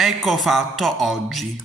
Ecco fatto oggi.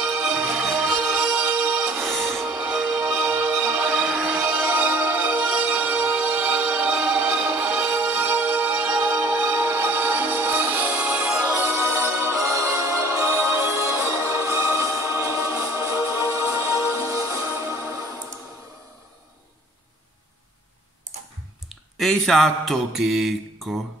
Esatto, Checco.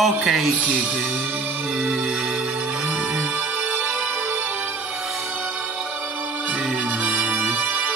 Ok, Checco.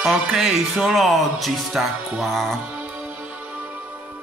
Ok, solo oggi sta qua.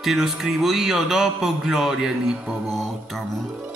Te lo scrivo io dopo Gloria l'ippopotamo.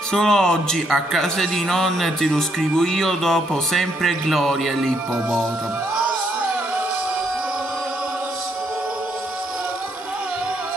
Solo oggi a casa di nonna te lo scrivo io dopo sempre Gloria l'ippopotamo.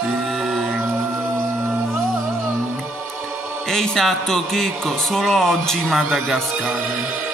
Ehm, Esatto, Checco, solo oggi Madagascar.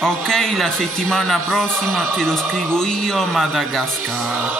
Ok, la settimana prossima te lo scrivo io, Madagascar.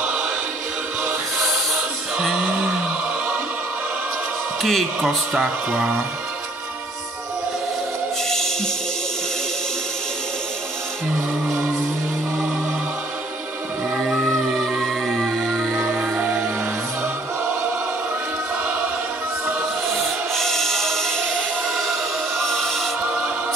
Eh, Che costa qua?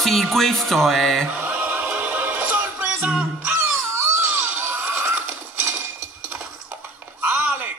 Sì, questo è... Sorpresa! Mm. Alex,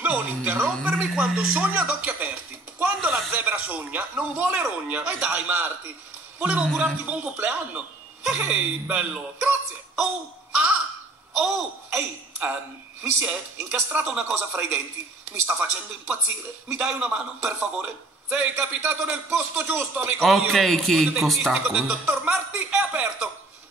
non interrompermi quando sogno ad occhi aperti. Quando la zebra sogna, non vuole rogna. E dai, Marti, volevo augurarti buon compleanno. Ehi, bello, grazie. Oh, ah, oh, ehi, ehm, mi si è incastrata una cosa fra i denti. Mi sta facendo impazzire. Mi dai una mano, per favore? Sei capitato nel posto giusto, amico Ok, mio. che Lo studio costa dentistico del dottor Marti è aperto.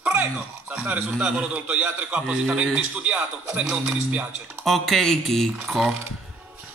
Prego, saltare sul tavolo odontoiatrico appositamente Eh. studiato, se non ti dispiace. Ok, Chicco.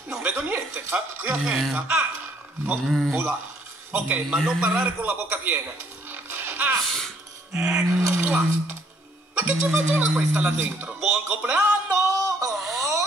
Non vedo niente. Ah, qui aperta. Ah! Oh, oh là. Ok, ma non parlare con la bocca piena. Ah! Ecco qua. Ma che ci faceva questa là dentro? Buon compleanno! Oh,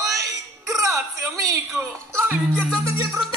grazie, amico! L'avevi piazzata dietro il!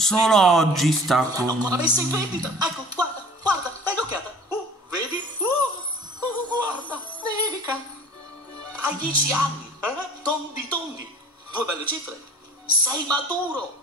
Solo oggi sta con... messa in vendita. Ecco, guarda, guarda, dai un'occhiata. Uh, vedi? Uh, uh, guarda, nevica. Hai dieci anni, eh? Tondi, tondi. Due belle cifre. Sei maturo.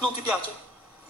Non ti piace?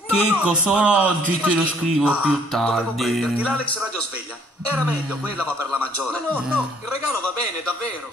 Chicco, solo oggi te lo scrivo più Ah, prenderti tardi. l'Alex Radio Sveglia. Era meglio, quella va per la maggiore. No, no, no, il regalo va bene, davvero.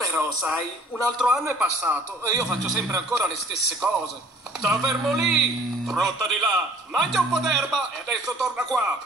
Però, sai, un altro anno è passato e io faccio sempre ancora le stesse cose. Sta fermo lì, trotta di là, mangia un po' d'erba e adesso torna qua.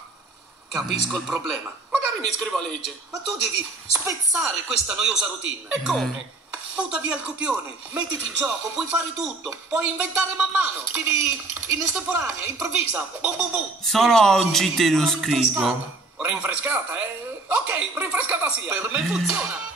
Capisco il problema. Magari mi iscrivo a legge. Ma tu devi spezzare questa noiosa routine. E come? Butta via il copione, mettiti in gioco, puoi fare tutto, puoi inventare man mano. Vivi in estemporanea, improvvisa. Boom, boom, boom. Solo oggi te lo scrivo. rinfrescata. Rinfrescata, eh? Ok, rinfrescata sia. Per me funziona.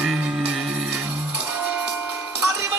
Arrivano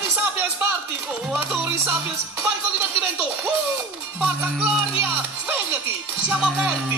i Sapiens, Marti! Oh, adoro i Sapiens! Vai con divertimento! Uh, forza Gloria! Svegliati! Siamo aperti!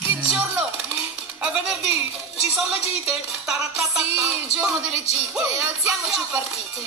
Che giorno? È venerdì! Ci sono le gite! Taratatata. Sì, il giorno delle gite. Alziamoci e partite.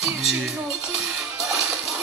Dieci minuti.